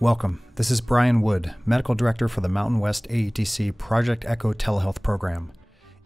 Welcome. This is Brian Wood, Medical Director for the Mountain West AETC Project Echo Telehealth Program.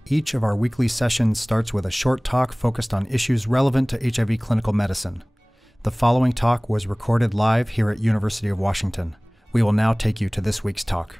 Each of our weekly sessions starts with a short talk focused on issues relevant to HIV clinical medicine. The following talk was recorded live here at University of Washington. We will now take you to this week's talk.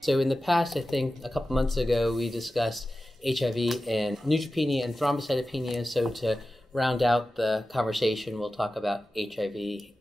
So in the past, I think a couple months ago, we discussed HIV and neutropenia and thrombocytopenia. So to round out the conversation, we'll talk about HIV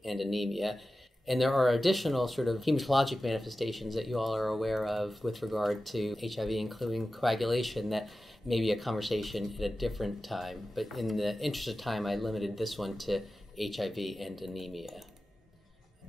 and anemia. And there are additional sort of hematologic manifestations that you all are aware of with regard to HIV, including coagulation, that may be a conversation at a different time. But in the interest of time, I limited this one to HIV and anemia.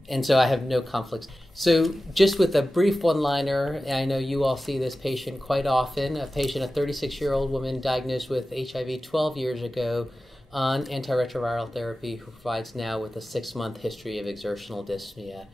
And so I have no conflicts. So, just with a brief one liner, I know you all see this patient quite often a patient, a 36 year old woman diagnosed with HIV 12 years ago on antiretroviral therapy who provides now with a six month history of exertional dyspnea.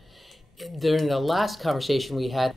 During the last conversation we had,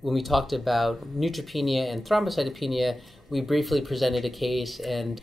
when we talked about neutropenia and thrombocytopenia, we briefly presented a case, and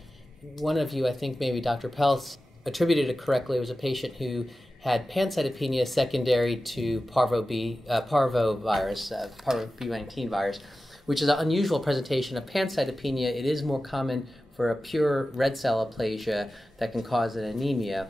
one of you, I think maybe Dr. Peltz, attributed it correctly. It was a patient who had pancytopenia secondary to parvo B, uh, parvovirus, uh, parvo B19 virus, which is an unusual presentation of pancytopenia. It is more common for a pure red cell aplasia that can cause an anemia,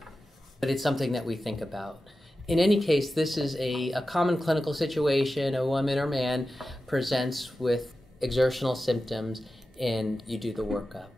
but it's something that we think about. In any case, this is a, a common clinical situation. A woman or man presents with exertional symptoms, and you do the workup.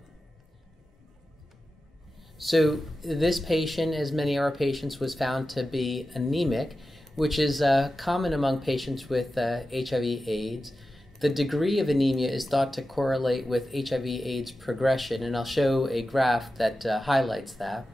So, this patient, as many of our patients, was found to be anemic, which is uh, common among patients with uh, HIV/AIDS. The degree of anemia is thought to correlate with HIV AIDS progression, and I'll show a graph that uh, highlights that.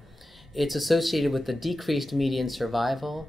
It's associated with the decreased median survival,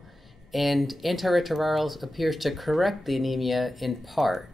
and antiretrovirals appears to correct the anemia in part.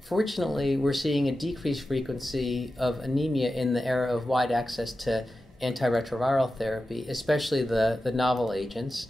Fortunately, we're seeing a decreased frequency of anemia in the era of wide access to antiretroviral therapy, especially the, the novel agents.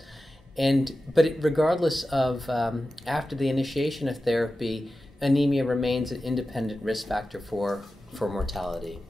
And but it, regardless of um, after the initiation of therapy, anemia remains an independent risk factor for, for mortality.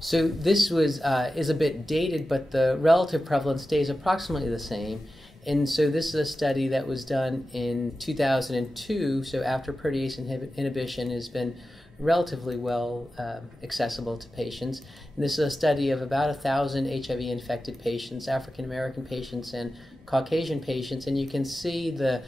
So this was uh, is a bit dated, but the relative prevalence stays approximately the same. And so this is a study that was done in 2002. So after protease inhib- inhibition has been relatively well uh, accessible to patients. And this is a study of about a thousand HIV infected patients, African American patients, and Caucasian patients. And you can see the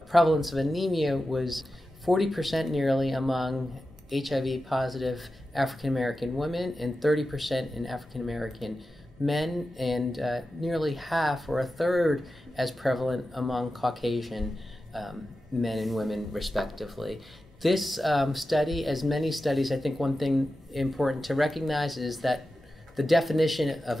prevalence of anemia was 40% nearly among HIV positive African American women and 30% in African American men, and uh, nearly half or a third as prevalent among Caucasian um, men and women, respectively. This um, study, as many studies, I think one thing important to recognize is that the definition of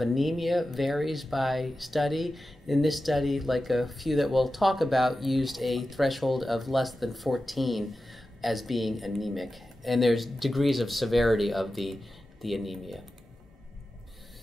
anemia varies by study. In this study, like a few that we'll talk about, used a threshold of less than 14 as being anemic. And there's degrees of severity of the, the anemia.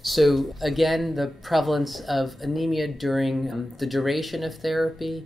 So, again, the prevalence of anemia during um, the duration of therapy,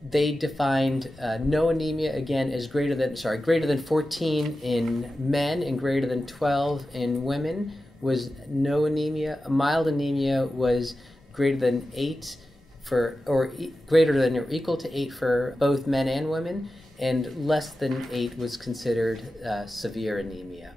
they defined uh, no anemia again as greater than sorry greater than 14 in men and greater than 12 in women was no anemia. Mild anemia was greater than eight for, or e- greater than or equal to eight for both men and women, and less than eight was considered uh, severe anemia.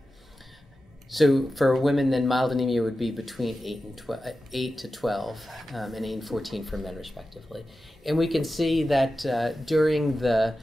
So for women, then mild anemia would be between eight and 12, uh, eight to twelve, um, and eight and fourteen for men, respectively. And we can see that uh, during the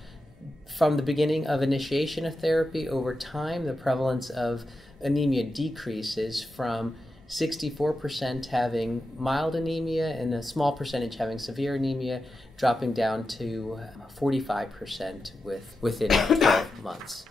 from the beginning of initiation of therapy over time, the prevalence of anemia decreases from 64% having mild anemia and a small percentage having severe anemia, dropping down to uh, 45% with, within 12 months.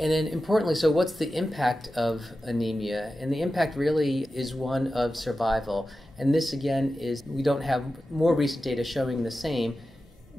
And then importantly, so what's the impact of anemia? And the impact really is one of survival. And this again is, we don't have more recent data showing the same,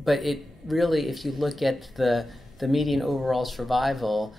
but it really, if you look at the the median overall survival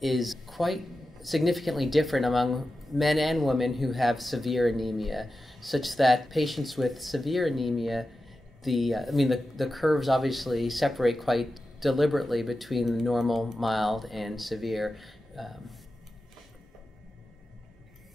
is quite significantly different among men and women who have severe anemia, such that patients with severe anemia, the uh, I mean the, the curves obviously separate quite deliberately between normal, mild, and severe. Um,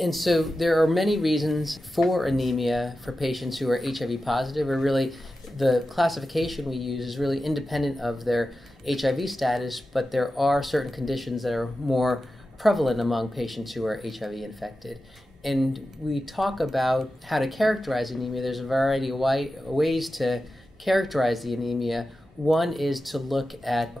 And so there are many reasons for anemia for patients who are HIV positive, or really the classification we use is really independent of their HIV status, but there are certain conditions that are more prevalent among patients who are HIV infected. And we talk about how to characterize anemia. There's a variety of ways to characterize the anemia. One is to look at a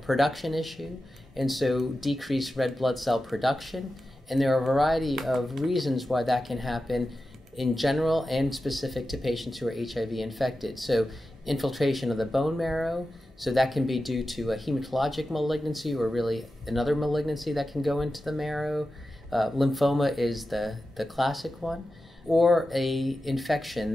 production issue, and so decreased red blood cell production. And there are a variety of reasons why that can happen in general and specific to patients who are HIV infected. So, infiltration of the bone marrow, so that can be due to a hematologic malignancy or really another malignancy that can go into the marrow. Uh, lymphoma is the, the classic one, or a infection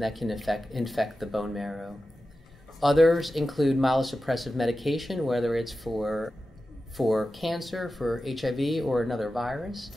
that can affect, infect the bone marrow. Others include myelosuppressive medication, whether it's for, for cancer, for HIV, or another virus.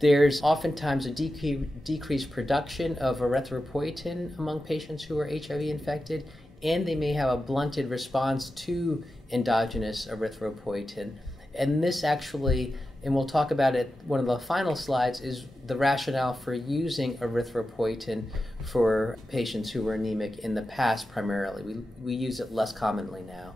There's oftentimes a decre- decreased production of erythropoietin among patients who are HIV infected, and they may have a blunted response to endogenous erythropoietin. And this actually, and we'll talk about it one of the final slides, is the rationale for using erythropoietin for patients who were anemic in the past primarily. We, we use it less commonly now.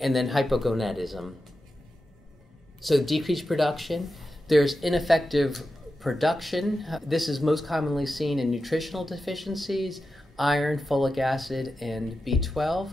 And then hypogonadism. So decreased production. There's ineffective production. This is most commonly seen in nutritional deficiencies iron, folic acid, and B12.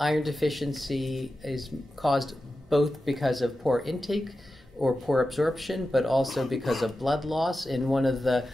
Iron deficiency is caused both because of poor intake or poor absorption, but also because of blood loss. And one of the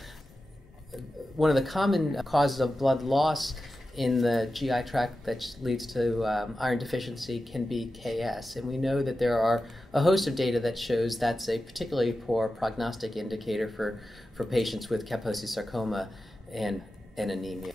one of the common causes of blood loss in the GI tract that leads to um, iron deficiency can be KS. And we know that there are a host of data that shows that's a particularly poor prognostic indicator for, for patients with Kaposi sarcoma and, and anemia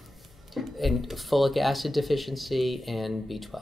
and folic acid deficiency and B12.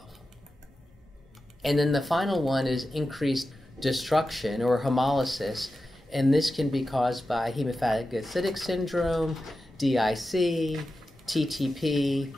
And then the final one is increased destruction or hemolysis, and this can be caused by hemophagocytic syndrome, DIC, TTP,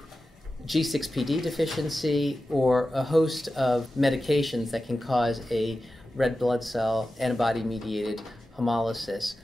G6PD deficiency, or a host of medications that can cause a red blood cell antibody mediated hemolysis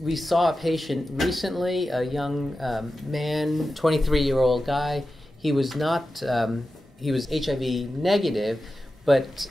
we saw a patient recently, a young um, man, 23 year old guy. He was not, um, he was HIV negative, but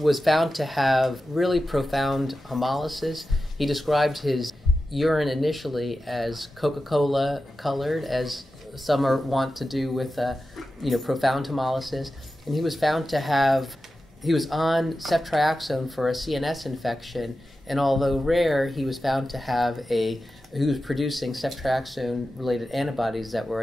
was found to have really profound hemolysis. He described his urine initially as Coca Cola colored, as some are want to do with, uh, you know, profound hemolysis. And he was found to have, he was on ceftriaxone for a CNS infection and although rare, he was found to have a, he was producing ceftriaxone related antibodies that were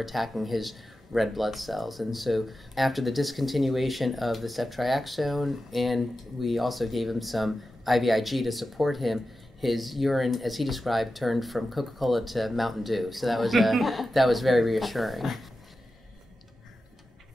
attacking his red blood cells. And so after the discontinuation of the ceftriaxone, and we also gave him some IVIG to support him, his urine, as he described, turned from Coca-Cola to Mountain Dew. So that was a, that was very reassuring.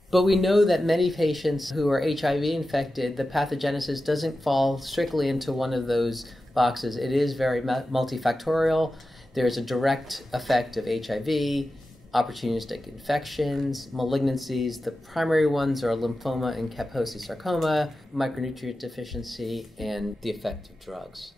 But we know that many patients who are HIV infected, the pathogenesis doesn't fall strictly into one of those boxes. It is very multifactorial. There's a direct effect of HIV, opportunistic infections, malignancies. The primary ones are lymphoma and Kaposi sarcoma, micronutrient deficiency, and the effect of drugs.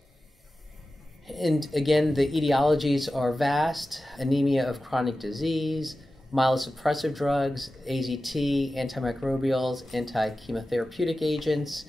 And again, the etiologies are vast anemia of chronic disease, myelosuppressive drugs, AZT, antimicrobials, anti chemotherapeutic agents,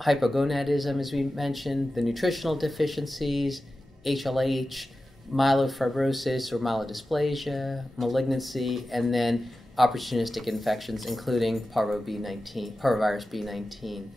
hypogonadism, as we mentioned, the nutritional deficiencies, HLH, myelofibrosis or myelodysplasia, malignancy, and then opportunistic infections, including parvo B19, parvovirus B19.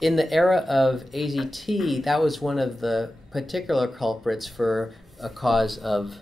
In the era of AZT, that was one of the particular culprits for a cause of,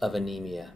of anemia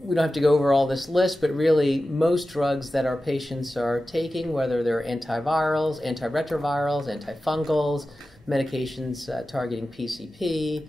we don't have to go over all this list, but really, most drugs that our patients are taking, whether they're antivirals, antiretrovirals, antifungals, medications uh, targeting PCP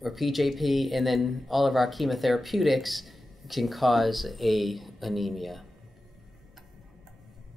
or PJP, and then all of our chemotherapeutics can cause a anemia.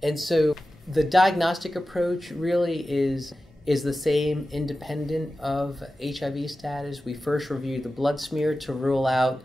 And so the diagnostic approach really is is the same independent of HIV status. We first review the blood smear to rule out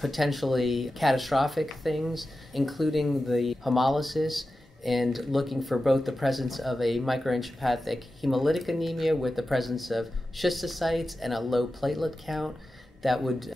potentially catastrophic things, including the hemolysis. and looking for both the presence of a microangiopathic hemolytic anemia with the presence of schistocytes and a low platelet count that would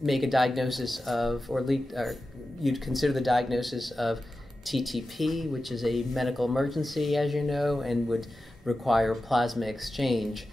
make a diagnosis of, or, or you'd consider the diagnosis of TTP, which is a medical emergency, as you know, and would require plasma exchange.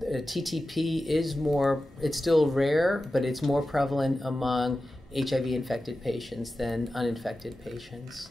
Uh, the TTP is more, it's still rare, but it's more prevalent among HIV infected patients than uninfected patients.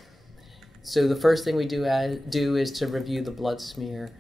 So the first thing we do, do is to review the blood smear.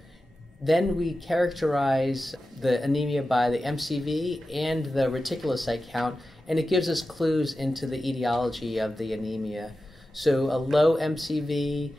Then we characterize the anemia by the MCV and the reticulocyte count, and it gives us clues into the etiology of the anemia. So a low MCV,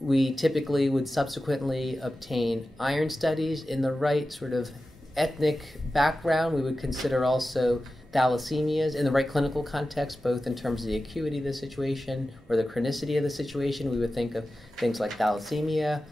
we typically would subsequently obtain iron studies in the right sort of ethnic background. We would consider also thalassemias in the right clinical context, both in terms of the acuity of the situation or the chronicity of the situation. We would think of things like thalassemia.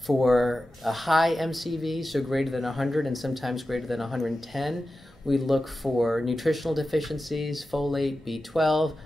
For a high MCV, so greater than 100 and sometimes greater than 110, we look for nutritional deficiencies, folate, B12,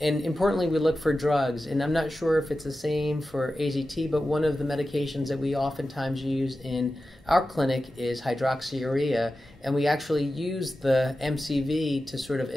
and importantly, we look for drugs. And I'm not sure if it's the same for AZT, but one of the medications that we oftentimes use in our clinic is hydroxyurea. And we actually use the MCV to sort of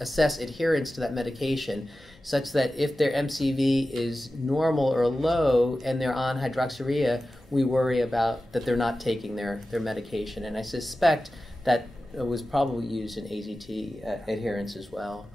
assess adherence to that medication, such that if their MCV is normal or low and they're on hydroxyurea, we worry about that they're not taking their, their medication. And I suspect that was probably used in AZT uh, adherence as well.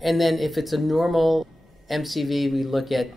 And then if it's a normal MCV, we look at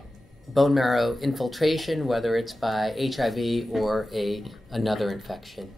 bone marrow infiltration, whether it's by HIV or a another infection.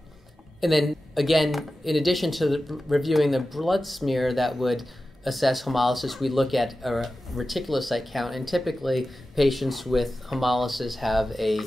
And then again, in addition to the, reviewing the blood smear that would assess hemolysis, we look at a reticulocyte count, and typically patients with hemolysis have a,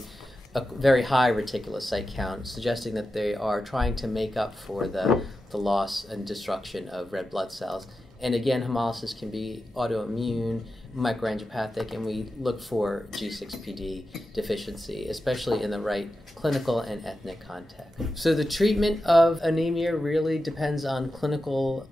a very high reticulocyte count, suggesting that they are trying to make up for the, the loss and destruction of red blood cells. And again, hemolysis can be autoimmune, microangiopathic, and we look for G6PD deficiency, especially in the right clinical and ethnic context. So the treatment of anemia really depends on clinical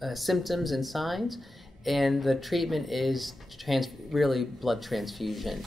uh, symptoms and signs, and the treatment is trans- really blood transfusion.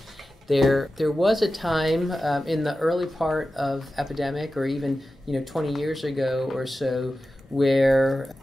There, there was a time um, in the early part of epidemic, or even you know 20 years ago or so, where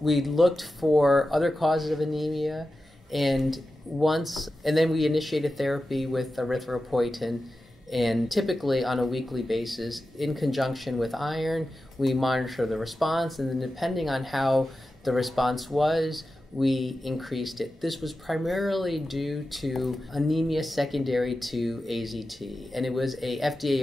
we looked for other causes of anemia, and once, and then we initiated therapy with erythropoietin, and typically on a weekly basis, in conjunction with iron, we monitor the response, and then depending on how the response was, we increased it. This was primarily due to anemia secondary to AZT, and it was a FDA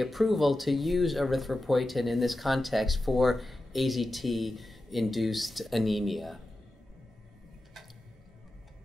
approval to use erythropoietin in this context for AZT induced anemia.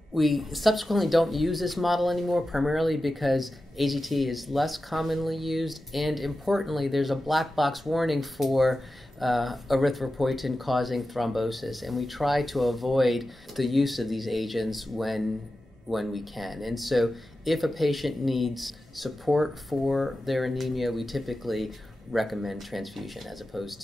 We subsequently don't use this model anymore, primarily because AZT is less commonly used, and importantly, there's a black box warning for uh, erythropoietin causing thrombosis, and we try to avoid the use of these agents when when we can. And so, if a patient needs support for their anemia, we typically recommend transfusion as opposed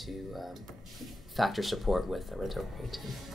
to um, factor support with a rental erythropoietin.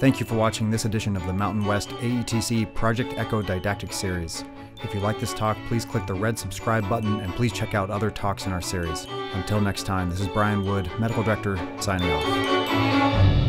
Thank you for watching this edition of the Mountain West AETC Project Echo Didactic Series. If you like this talk, please click the red subscribe button and please check out other talks in our series. Until next time, this is Brian Wood, Medical Director, signing off.